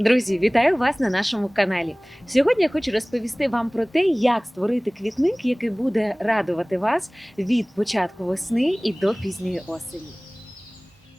Друзі, вітаю вас на нашому каналі. Сьогодні я хочу розповісти вам про те, як створити квітник, який буде радувати вас від початку весни і до пізньої осені.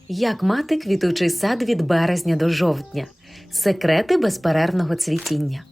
Як мати квітучий сад від березня до жовтня? Секрети безперервного цвітіння.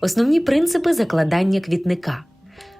Основні принципи закладання квітника.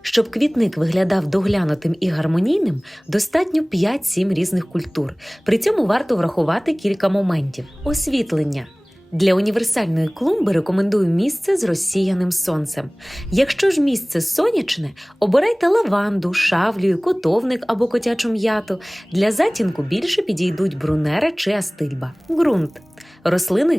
Щоб квітник виглядав доглянутим і гармонійним, достатньо 5-7 різних культур. При цьому варто врахувати кілька моментів: освітлення. Для універсальної клумби рекомендую місце з розсіяним сонцем. Якщо ж місце сонячне, обирайте лаванду, шавлію, котовник або котячу м'яту. Для затінку більше підійдуть брунера чи астильба. Ґрунт. Рослини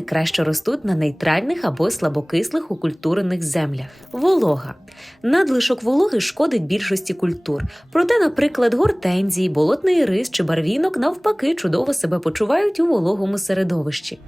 краще ростуть на нейтральних або слабокислих укультурених землях. Волога. Надлишок вологи шкодить більшості культур. Проте, наприклад, гортензії, болотний рис чи барвінок навпаки чудово себе почувають у вологому середовищі.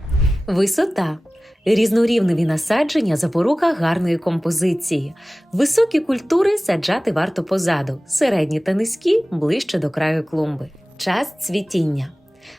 Висота. Різнорівневі насадження запорука гарної композиції. Високі культури саджати варто позаду, середні та низькі ближче до краю клумби. Час цвітіння.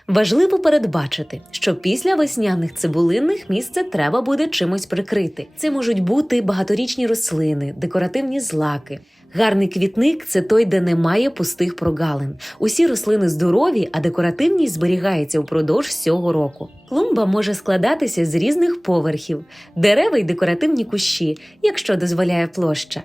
Важливо передбачити, що після весняних цибулинних місце треба буде чимось прикрити. Це можуть бути багаторічні рослини, декоративні злаки. Гарний квітник це той, де немає пустих прогалин. Усі рослини здорові, а декоративність зберігається впродовж всього року. Клумба може складатися з різних поверхів, дерева й декоративні кущі, якщо дозволяє площа.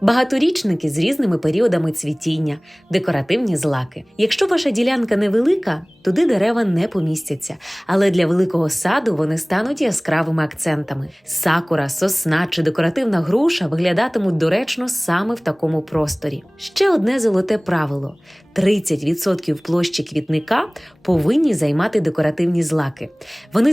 Багаторічники з різними періодами цвітіння, декоративні злаки. Якщо ваша ділянка невелика, туди дерева не помістяться, але для великого саду вони стануть яскравими акцентами. Сакура, сосна чи декоративна груша виглядатимуть доречно саме в такому просторі. Ще одне золоте правило: 30% площі квітника повинні займати декоративні злаки. Вони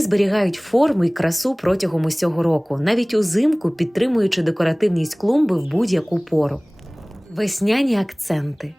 зберігають форму і красу протягом усього року, навіть узимку підтримуючи декоративність клумби в будь-яку пору. Весняні акценти.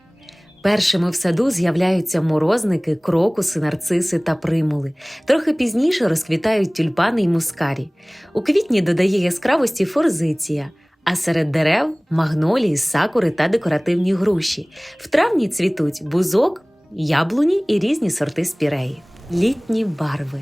Першими в саду з'являються морозники, крокуси, нарциси та примули. Трохи пізніше розквітають тюльпани й мускарі. У квітні додає яскравості форзиція, а серед дерев магнолії, сакури та декоративні груші. В травні цвітуть бузок, яблуні і різні сорти спіреї. Літні барви.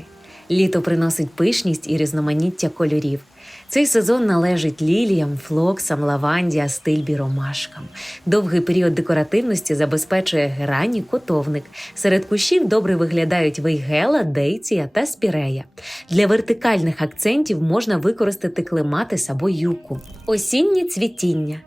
Літо приносить пишність і різноманіття кольорів. Цей сезон належить ліліям, флоксам, лаванді, астильбі, ромашкам. Довгий період декоративності забезпечує герані, котовник. Серед кущів добре виглядають вейгела, дейція та спірея. Для вертикальних акцентів можна використати клематис або юку. Осіннє цвітіння.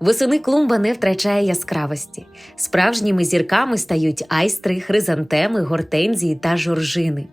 Восени клумба не втрачає яскравості. Справжніми зірками стають айстри, хризантеми, гортензії та жоржини.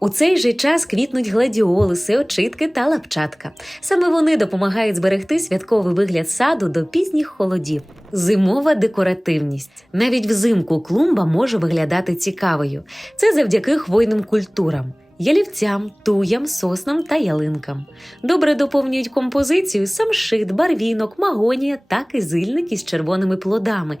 У цей же час квітнуть гладіолуси, очитки та лапчатка. Саме вони допомагають зберегти святковий вигляд саду до пізніх холодів. Зимова декоративність. Навіть взимку клумба може виглядати цікавою. Це завдяки хвойним культурам. Ялівцям, туям, соснам та ялинкам. Добре доповнюють композицію самшит, барвінок, магонія та кизильник із червоними плодами,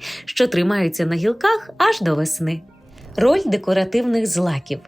що тримаються на гілках аж до весни. Роль декоративних злаків.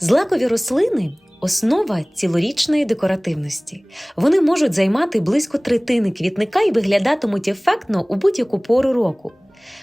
Злакові рослини основа цілорічної декоративності. Вони можуть займати близько третини квітника і виглядатимуть ефектно у будь-яку пору року.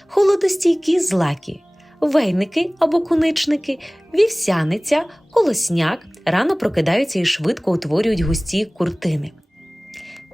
Холодостійкі злаки. Вейники або куничники, вівсяниця, колосняк рано прокидаються і швидко утворюють густі куртини.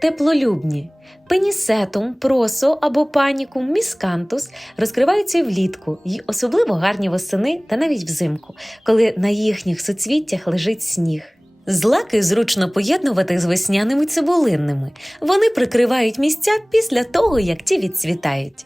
Теплолюбні пенісетум, просо або панікум, міскантус розкриваються влітку й особливо гарні восени та навіть взимку, коли на їхніх суцвіттях лежить сніг. Злаки зручно поєднувати з весняними цибулинними. Вони прикривають місця після того, як ті відцвітають.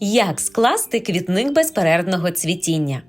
Як скласти квітник безперервного цвітіння?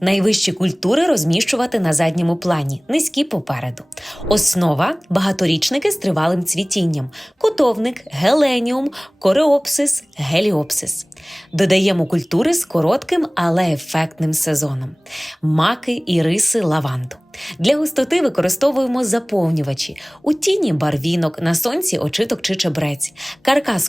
Найвищі культури розміщувати на задньому плані, низькі попереду. Основа багаторічники з тривалим цвітінням, котовник, геленіум, кореопсис, геліопсис. Додаємо культури з коротким, але ефектним сезоном: маки, іриси, лаванду. Для густоти використовуємо заповнювачі. У тіні барвінок, на сонці очиток чи чебрець. Каркас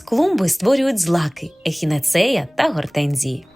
клумби створюють злаки, ехінацея та гортензії.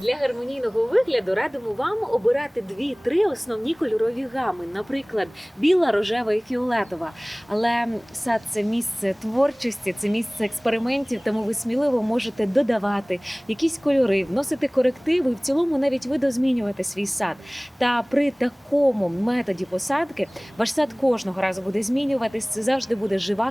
Для гармонійного вигляду радимо вам обирати дві-три основні кольорові гами, наприклад, біла, рожева і фіолетова. Але сад це місце творчості, це місце експериментів, тому ви сміливо можете додавати якісь кольори, вносити корективи і в цілому навіть видозмінювати свій сад. Та при такому методі посадки ваш сад кожного разу буде змінюватись. Це завжди буде жива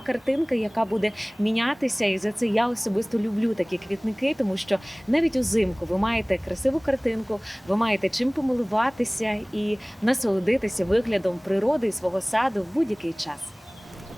картинка, яка буде мінятися. І за це я особисто люблю такі квітники, тому що навіть узимку ви маєте красиву картинку, ви маєте чим помилуватися і насолодитися виглядом природи і свого саду в будь-який час.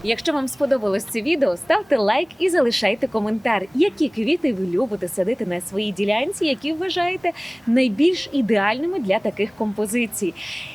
Якщо вам сподобалось це відео, ставте лайк і залишайте коментар, які квіти ви любите садити на своїй ділянці, які вважаєте найбільш ідеальними для таких композицій.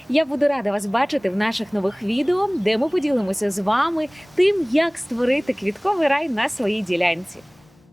Я буду рада вас бачити в наших нових відео, де ми поділимося з вами тим, як створити квітковий рай на своїй ділянці.